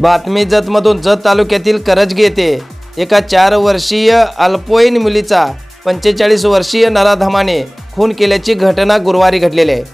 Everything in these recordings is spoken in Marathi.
बातमी जतमधून जत तालुक्यातील करजगी येथे एका चार वर्षीय अल्पोईन मुलीचा पंचेचाळीस वर्षीय नराधमाने खून केल्याची घटना गुरुवारी घडलेली आहे.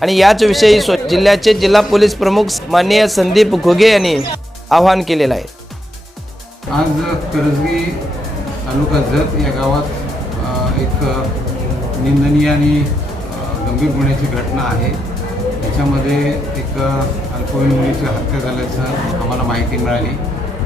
आणि याच विषयी जिल्ह्याचे जिल्हा पोलीस प्रमुख माननीय संदीप घुगे यांनी आवाहन केलेलं आहे. आज करजगी तालुका जत या गावात एक निंदनीय आणि गंभीर गुन्ह्याची घटना आहे. त्याच्यामध्ये एक अ, मुलीची हत्या झाल्याचं आम्हाला माहिती मिळाली.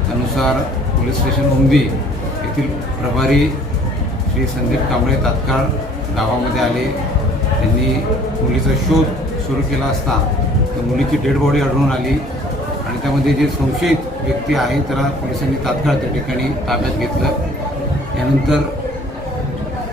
त्यानुसार पोलीस स्टेशन उमदी येथील प्रभारी श्री संदीप कांबळे तात्काळ गावामध्ये आले. त्यांनी मुलीचा शोध सुरू केला असता त्या मुलीची डेड बॉडी आढळून आली आणि त्यामध्ये जे संशयित व्यक्ती आहे त्याला पोलिसांनी तात्काळ त्या ठिकाणी ताब्यात घेतलं. यानंतर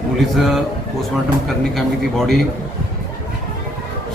मुलीचं पोस्टमॉर्टम कामी ती बॉडी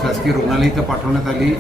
शासकीय रुग्णालय इथं पाठवण्यात आली.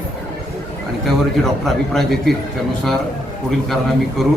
आणि त्यावर जे डॉक्टर अभिप्राय देतील त्यानुसार पुढील कारवाई आम्ही करू.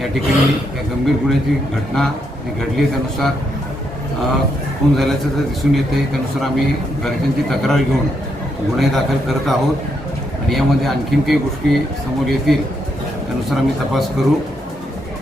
या ठिकाणी या गंभीर गुन्ह्याची घटना जी घडली त्यानुसार खून झाल्याचं जर दिसून येते त्यानुसार आम्ही घरच्यांची तक्रार घेऊन गुन्हे दाखल करत आहोत. आणि यामध्ये आणखीन काही गोष्टी समोर येतील त्यानुसार आम्ही तपास करू.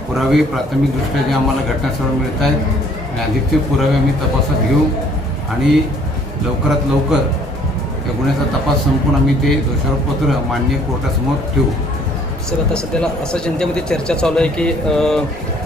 पुरावे प्राथमिकदृष्ट्या जे आम्हाला घटनास्थळ मिळत आहेत आणि अधिकचे पुरावे आम्ही तपासात घेऊ. आणि लवकरात लवकर या गुन्ह्याचा तपास संपून आम्ही ते दोषारोपपत्र मान्य कोर्टासमोर ठेवू. सर आता सध्याला असं जनतेमध्ये चर्चा चालू आहे की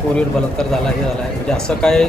पोरीवर बलात्कार झाला हे झाला आहे. म्हणजे असं काय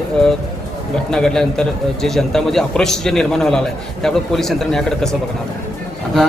घटना घडल्यानंतर जे जनतामध्ये आक्रोश जे निर्माण व्हायला आहे त्यामुळे पोलीस यंत्रणा याकडे कसं बघणार? आता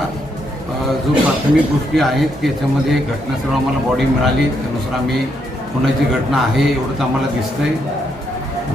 जो प्राथमिक गोष्टी आहेत की याच्यामध्ये घटनास्थळ आम्हाला बॉडी मिळाली त्यानुसार आम्ही खुनाची घटना आहे एवढंच आम्हाला दिसतंय.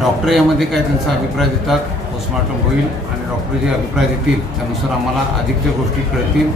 डॉक्टर यामध्ये काय त्यांचा अभिप्राय देतात? पोस्टमॉर्टम होईल आणि डॉक्टर जे अभिप्राय देतील त्यानुसार आम्हाला अधिकच्या गोष्टी कळतील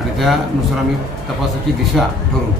आणि त्यानुसार आम्ही तपासाची दिशा ठरवू.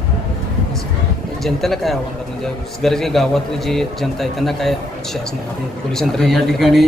जनतेला काय आव्हान करणार? म्हणजे गरजे गावातली जी जनता आहे त्यांना काय शासन आपली पोलीस तर या ठिकाणी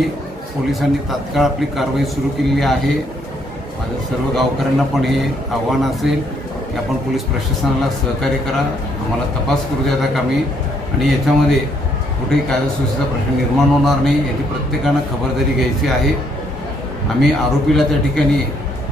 पोलिसांनी तात्काळ आपली कारवाई सुरू केलेली आहे. माझ्या सर्व गावकऱ्यांना पण हे आव्हान असेल. की आपण पोलीस प्रशासनाला सहकार्य करा. आम्हाला तपास करू द्या कामी आणि याच्यामध्ये कुठेही कायदा प्रश्न निर्माण होणार नाही याची प्रत्येकानं खबरदारी घ्यायची आहे. आम्ही आरोपीला त्या ठिकाणी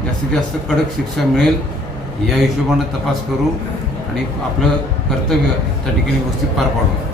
जास्तीत जास्त कडक शिक्षा मिळेल या हिशोबानं तपास करू आणि आपलं कर्तव्य त्या ठिकाणी व्यवस्थित पार पाडू.